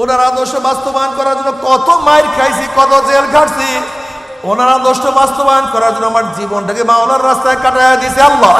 ওনার আদর্শ বাস্তবায়ন করার জন্য কত মাইর খাইছি, কত জেল খাটছি। ওনার আদর্শ বাস্তবায়ন করার জন্য আমার জীবনটাকে মাওলার রাস্তায় কাটায় দিয়েছে আল্লাহ।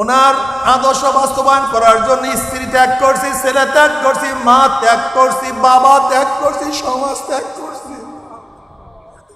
ওনার আদর্শ বাস্তবায়ন করার জন্য স্ত্রী ত্যাগ করছি, ছেলে ত্যাগ করছি, মা ত্যাগ করছি, বাবা ত্যাগ করছি, সমাজ ত্যাগ করছি,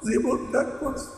জীবন ত্যাগ করছি।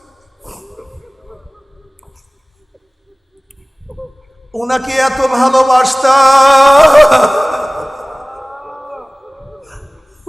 ওনাকে এত ভালোবাসতাম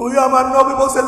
ওই আমার নবী বলছে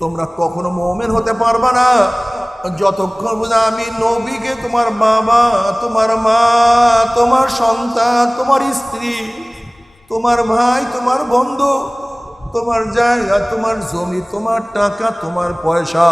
তোমরা কখনো মুমিন হতে পারবা না। যতক্ষণ পর্যন্ত আমি নবীকে তোমার বাবা, তোমার মা, তোমার সন্তান, তোমার স্ত্রী, তোমার ভাই, তোমার বন্ধু, তোমার জায়গা, তোমার জমি, তোমার টাকা, তোমার পয়সা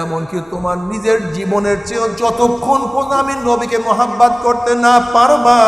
এমনকি তোমার নিজের জীবনের চেয়েও যতক্ষণ পর্যন্ত আমি নবীকে মহাব্বাত করতে না পারবা,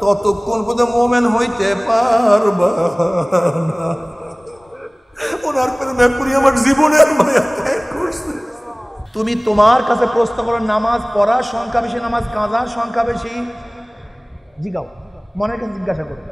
ততক্ষণ পর্যন্ত মোমেন হইতে পারবা। ওনার প্রেমে করি আমার জীবনের তুমি তোমার কাছে প্রশ্ন করো, নামাজ পড়ার সংখ্যা বেশি, নামাজ কাঁদার সংখ্যা বেশি? জিগাও, মনের কাছে জিজ্ঞাসা করো।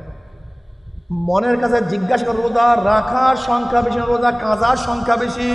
মনের কাছে জিজ্ঞাসা করো, রোজা রাখার সংখ্যা বেশি রোজা কাঁদার সংখ্যা বেশি?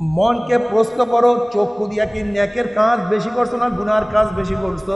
মনকে প্রশ্ন করো চক্ষু দিয়া কি ন্যাকের কাজ বেশি করছ না গুনার কাজ বেশি করছ?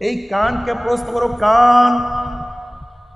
এই কানকে প্রশ্ন করো, কান,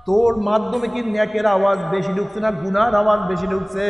তোর মাধ্যমে কি ন্যাকের আওয়াজ বেশি ঢুকছে না গুনার আওয়াজ বেশি ঢুকছে?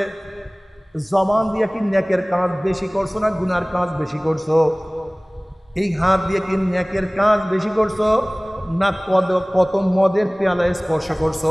জবান দিয়ে কি ন্যাকের কাজ বেশি করছ না গুনার কাজ বেশি করছ? এই হাত দিয়ে কি ন্যাকের কাজ বেশি করছ? না কত কত মদের পেয়ালায় স্পর্শ করছ?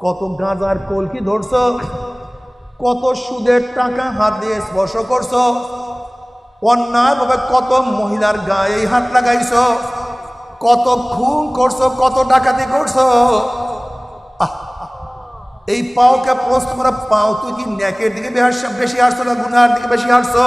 কত গাঁজার কলকি ধরছো? কত সুদের টাকা হাত দিয়ে স্পর্শ করছ? অন্যায়ভাবে কত মহিলার গায়ে হাত লাগাইছো? কত খুন করছ? কত ডাকাতি করছ? এই পাওকে প্রশ্ন করা পাও, তুই কি ন্যাকের দিকে বেশি আসছো না গুনার দিকে বেশি আসছো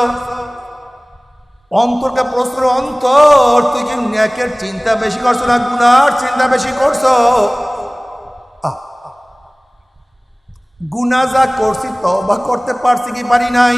অন্তরকে প্রশ্ন অন্তর, তুই কি ন্যাকের চিন্তা বেশি করছ না গুনার চিন্তা বেশি করছ? গুনা যা করছি তবা করতে পারছি কি পারি নাই?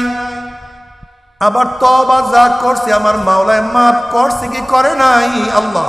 আবার তবা যা করছি, আমার মাওলায় মাফ করছি কি করে নাই? আল্লাহ।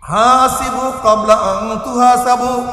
হাসিবু কবলা আন্তু হাসাবু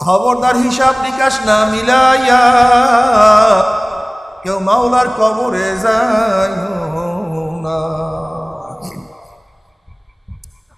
খবরদার হিসাব নিকাশ না মিলাইয়া। কেউ মাওলার কবরে যায় না।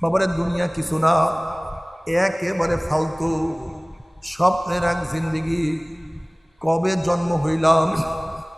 বাবারে, দুনিয়া কিছু না। একেবারে ফালতু। স্বপ্নের এক জিন্দিগি। কবে জন্ম হইলাম?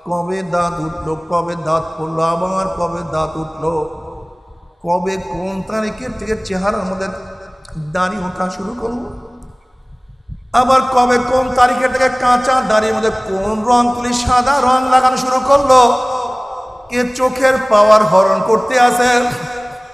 কবে দাঁত উঠল? কবে দাঁত পড়ল? আবার কবে দাঁত উঠল? কবে কোন তারিখের থেকে চেহারার মধ্যে দাড়ি ওঠা শুরু করল? আবার কবে কোন তারিখের থেকে কাঁচা দাড়ির মধ্যে কোন রং তুলি সাদা রং লাগানো শুরু করল? কে চোখের পাওয়ার হরণ করতে আছে?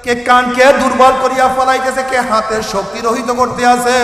কে কানকে দুর্বল করিয়া ফলাইতেছে? কে হাতের শক্তি রহিত করতে আছে?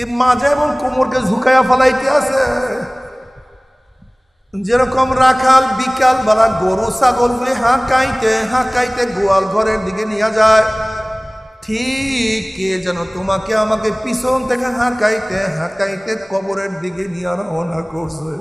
কে মাঝে এবং কোমরকে ঝুঁকাইয়া ফলাইতে আছে। যেরকম রাখাল বিকাল বেলা গরু ছাগলগুলি হাঁকাইতে হাঁকাইতে গোয়াল ঘরের দিকে নিয়ে যায়, ঠিক কে যেন তোমাকে আমাকে পিছন থেকে হাঁকাইতে হাঁকাইতে কবরের দিকে নিয়ে রওনা করছে।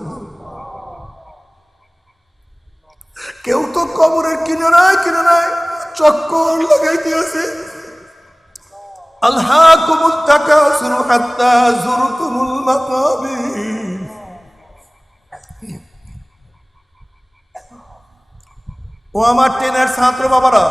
কেউ তো কবরের কিনারায় কিনারায় চক্কর লাগাইতে আছে আল্লাহ কুমুত্তাকা শুরু হাত্তা জুরুতুমুল মাকাবির ও আমার টেনের ছাত্র বাবারা,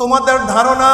তোমাদের ধারণা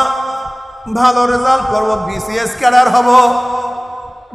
ভালো রেজাল্ট করব বিসিএস ক্যাডার হব।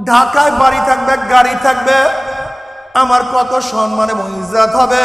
ঢাকায় বাড়ি থাকবে, গাড়ি থাকবে, আমার কত সম্মান এবং হবে।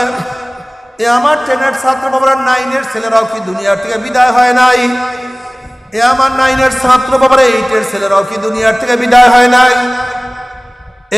এ আমার টেনের ছাত্র বাবারা, নাইনের ছেলেরাও কি দুনিয়ার থেকে বিদায় হয় নাই? এ আমার নাইনের ছাত্র বাবারা এইটের ছেলেরাও কি দুনিয়ার থেকে বিদায় হয় নাই?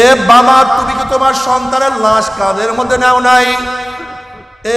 এ বাবা, তুমি কি তোমার সন্তানের লাশ কাঁধের মধ্যে নাও নাই?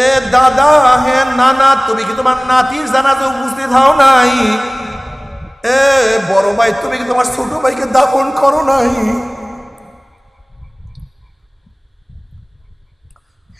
এ দাদা, হে নানা, তুমি কি তোমার নাতির জানাতে উপস্থিত হও নাই? এ বড় ভাই, তুমি কি তোমার ছোট ভাইকে দাফন করো নাই?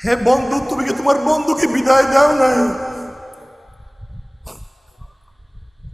হে বন্ধু, তুমি কি তোমার বন্ধুকে বিদায় দাও নাই?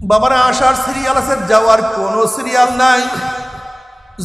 বাবারা আসার সিরিয়াল আছে, যাওয়ার কোনো সিরিয়াল নাই।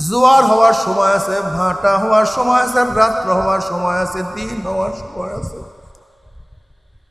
জোয়ার হওয়ার সময় আছে, ভাটা হওয়ার সময় আছে, রাত্র হওয়ার সময় আছে, দিন হওয়ার সময় আছে,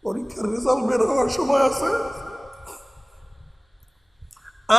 পরীক্ষার রেজাল্ট বের হওয়ার সময় আছে।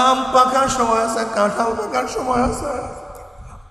আম পাকার সময় আছে, কাঁঠাল পাকার সময় আছে।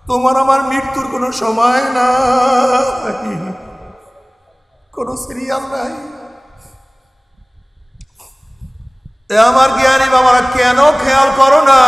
তোমার আমার মৃত্যুর কোনো সময় নাই। কোনো সিরিয়াল নাই। আমার জ্ঞানী বাবারা, কেন খেয়াল করো না?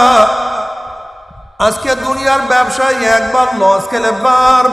আজকে দুনিয়ার ব্যবসায় একবার লস খেলে বার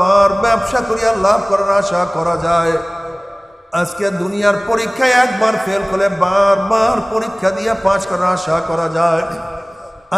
বার ব্যবসা করিয়া লাভ করার আশা করা যায়। আজকে দুনিয়ার পরীক্ষায় একবার ফেল করলে বারবার পরীক্ষা দিয়ে পাস করার আশা করা যায়।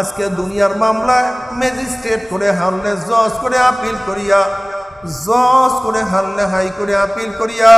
আজকে দুনিয়ার মামলায় ম্যাজিস্ট্রেট করে হারলে, জজ করে আপিল করিয়া, জজ করে হারলে হাই করে আপিল করিয়া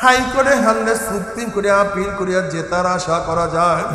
হাই করে হারলে সুপ্রিম করে আপিল করিয়া জেতার আশা করা যায়।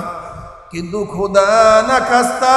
কিন্তু খোদা না খাস্তা,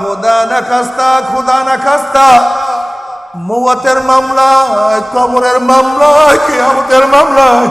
খোদা না খাস্তা, খোদা না খাস্তা। মৌয়াতের মামলায়, কবরের মামলায়, কেয়ামতের মামলায়।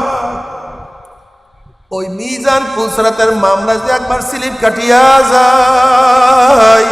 ওই মিজান পুসরাতের মামলা যে একবার স্লিপ কাটিয়া যায়,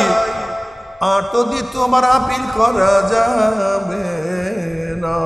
আর তো দ্বিতীয়বার আপিল করা যাবে না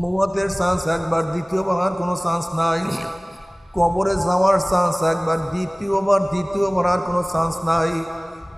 মৌয়াতের চান্স একবার দ্বিতীয়বার আর কোনো চান্স নাই কবরে যাওয়ার চান্স একবার দ্বিতীয়বার দ্বিতীয়বার আর কোনো চান্স নাই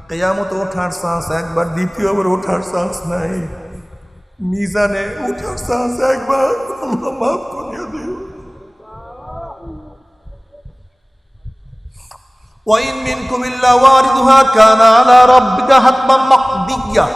কেয়ামত ওঠার চান্স একবার দ্বিতীয়বার ওঠার চান্স নাই মিজানে ওঠার চান্স একবার আল্লাহ মাফ করিয়া দিও وإن منكم إلا واردها كان على ربك حتما مقضيا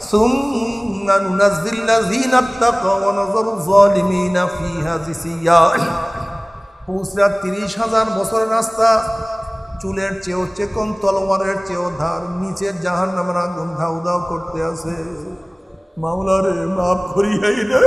ثم ننزل الذين اتقوا ونذر الظالمين فيها جثيا পুসরা তিরিশ হাজার বছরের রাস্তা চুলের চেয়েও চেকন তলোয়ারের চেয়েও ধার নিচের জাহান নামের আগুন ধাউ ধাউ করতে আছে মাওলারে মাফ করিয়াই না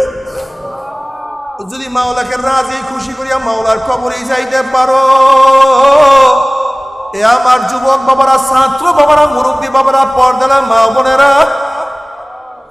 যদি মাওলাকে রাজি খুশি করিয়া মাওলার কবরে যাইতে পারো এ আমার যুবক বাবারা ছাত্র বাবারা মুরব্বী বাবারা পর্দারা মা বোনেরা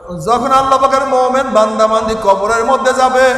যখন আল্লাহ পাকের মোমেন বান্দাবান্দি কবরের মধ্যে যাবে,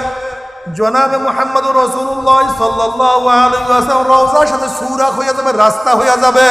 জনাবে মোহাম্মদ রসুল্লাহ সাল্লাম রওজার সাথে সুরা হইয়া যাবে, রাস্তা হইয়া যাবে।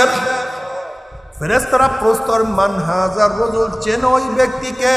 ফেরেস্তারা প্রস্তর মানহাজার রজুল চেন ওই ব্যক্তিকে,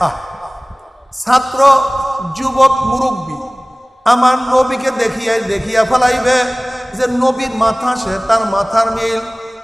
আহ, ছাত্র, যুবক, মুরব্বী, আমার নবীকে দেখিয়া দেখিয়া ফেলাইবে যে নবীর মাথা সে, তার মাথার মিল,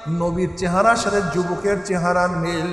নবীর চেহারার সাথে যুবকের চেহারার মিল।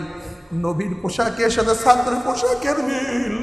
নবীর পোশাকের সাথে ছাত্রের পোশাকের মিল।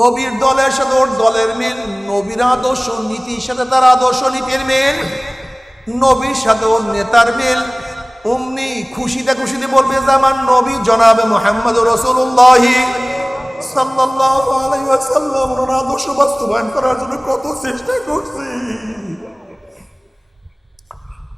নবীর দলের সাথে ওর দলের মিল, নবীর আদর্শ নীতির সাথে তার আদর্শ নীতির মিল, নবীর সাথে ওর নেতার মিল। অমনি খুশিতে খুশিতে বলবে যে আমার নবী জনাবে মোহাম্মদ রসুল্লাহি সাল্লাল্লাহু আলাইহি ওয়াসাল্লাম। ওনার আদর্শ বাস্তবায়ন করার জন্য কত চেষ্টা করছি।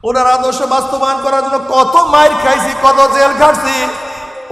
ওনার আদর্শ বাস্তবায়ন করার জন্য কত মাইর খাইছি, কত জেল খাটছি,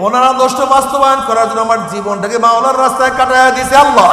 ওনার আদর্শ বাস্তবায়ন করার জন্য আমার জীবনটাকে মাওলার রাস্তায় কাটায় দিয়েছে আল্লাহ।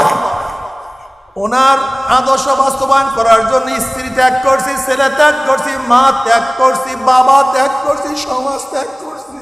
ওনার আদর্শ বাস্তবায়ন করার জন্য স্ত্রী ত্যাগ করছি, ছেলে ত্যাগ করছি, মা ত্যাগ করছি, বাবা ত্যাগ করছি, সমাজ ত্যাগ করছি,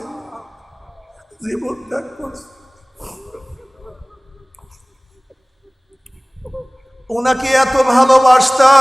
জীবন ত্যাগ করছি। ওনাকে এত ভালোবাসতা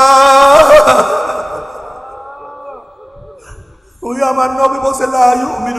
ওই আমার নবী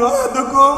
আহাদুকুম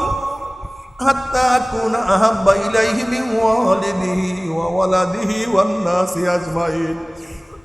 হাত্তা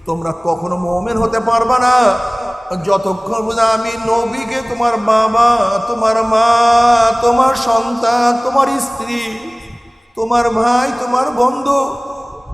তোমরা কখনো মুমিন হতে পারবে না। যতক্ষণ বুঝা আমি নবীকে তোমার বাবা, তোমার মা, তোমার সন্তান, তোমার স্ত্রী, তোমার ভাই, তোমার বন্ধু,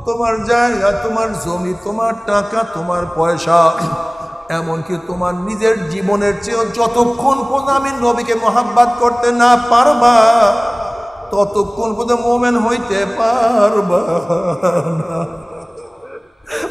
তোমার জায়গা, তোমার জমি, তোমার টাকা, তোমার পয়সা এমনকি তোমার নিজের জীবনের চেয়েও যতক্ষণ পর্যন্ত আমি নবীকে মহাব্বাত করতে না পারবা, ততক্ষণ পর্যন্ত মোমেন হইতে পারবা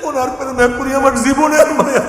ওনার প্রেমে করি আমার জীবনের মায়া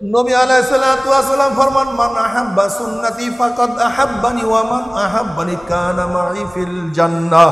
নবী আলাইসালাম ফরমান, মান আহাব্বা সুন্নতি ফাকাদ আহাব্বানি ওয়া মান আহাব্বানি কানা মাই ফিল জান্নাহ।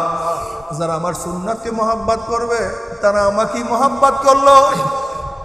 যারা আমার সুন্নাতকে মহাব্বাত করবে, তারা আমাকেই মহাব্বাত করল।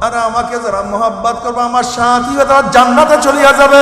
আর আমাকে যারা মহাব্বাত করবে, আমার সাথী তারা জান্নাতে চলিয়া যাবে।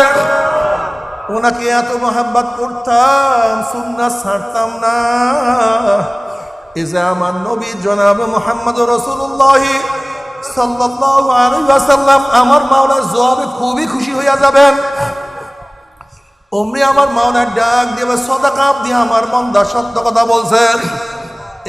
ওনাকে এত মহাব্বাত করতাম সুন্না ছাড়তাম না। এই যে আমার নবী জনাব মোহাম্মদ রসুল্লাহ ওয়াসাল্লাম, আমার মাওলার জবাবে খুবই খুশি হইয়া যাবেন। অমনি আমার মাওলার ডাক দিয়ে সদা কাপ দিয়ে আমার বন্দা সত্য কথা বলছেন।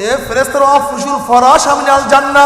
এ ফেরেস্তার অফুসুল ফরাস মিনাল জান্না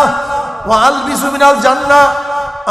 ওয়াল বিসু মিনাল জান্না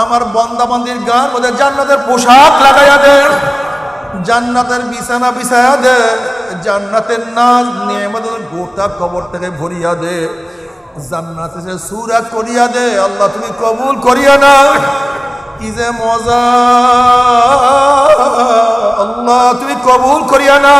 আমার বন্দা বন্দির গান মধ্যে জান্নাতের পোশাক লাগাইয়া দেন। জান্নাতের বিছানা বিছায়া দে জান্নাতের নাচ নিয়ামতের গোটা কবর থেকে ভরিয়া দে জান্নাতে সুরা করিয়া দে, আল্লাহ তুমি কবুল করিয়া না। কি যে মজা। আল্লাহ তুমি কবুল করিয়া না।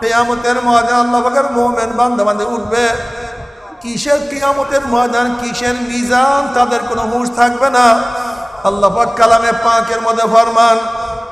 কেয়ামতের আল্লাহ মোমেন বান্ধা উঠবে। কিসের কিয়ামতের ময়দান, কিসের মিজান, তাদের কোনো হুঁশ থাকবে না। আল্লাহ পাক কালামে পাকের মধ্যে ফরমান,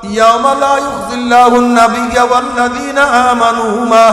ইয়াউমা লা ইউখিল্লাহু নাবিয়্যা ওয়াল্লাযীনা আমানু মা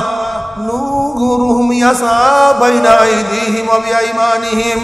নূরুহুম ইয়াসআ বাইনা আইদিহিম ওয়া বিআইমানিহিম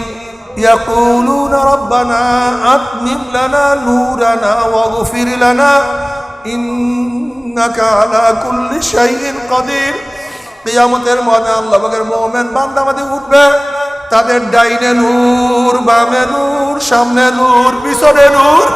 يقولون ربنا أتمم لنا نورنا واغفر لنا إنك على كل شيء قدير কিয়ামতের ময়দানে আল্লাহ পাকের মুমিন বান্দা মাঝে উঠবে তাদের ডাইনে নূর বামে নূর সামনে নূর পিছনে নূর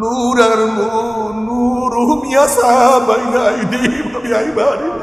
নূর আর নূর নূর হুমিয়াসা বাইনা আইদিহিম ওয়া বিআইমানিহিম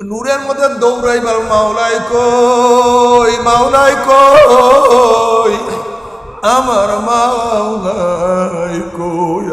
নূরের মধ্যে দৌড়াইবার মাওলাই কই মাওলাই কই? আমার মাওলাই কই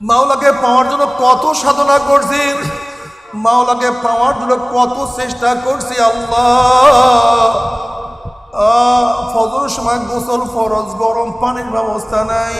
মাওলাকে পাওয়ার জন্য কত সাধনা করছি, মাওলাকে পাওয়ার জন্য কত চেষ্টা করছি, আল্লাহ। সময় গোসল, ফরজ, গরম, পানির ব্যবস্থা নাই।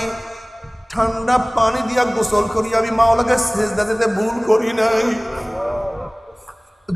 ঠান্ডা পানি দিয়া গোসল করি, আমি মাওলাকে সেজদা দিতে ভুল করি নাই।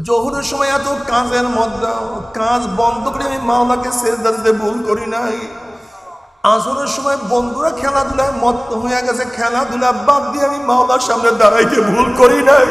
জহুরের সময় এত কাজের মধ্যে, কাজ বন্ধ করে আমি মাওলাকে সেজদা দিতে ভুল করি নাই। আসরের সময় বন্ধুরা খেলাধুলায় মত্ত হয়ে গেছে, খেলাধুলা বাদ দিয়ে আমি মাওলার সামনে দাঁড়াইতে ভুল করি নাই।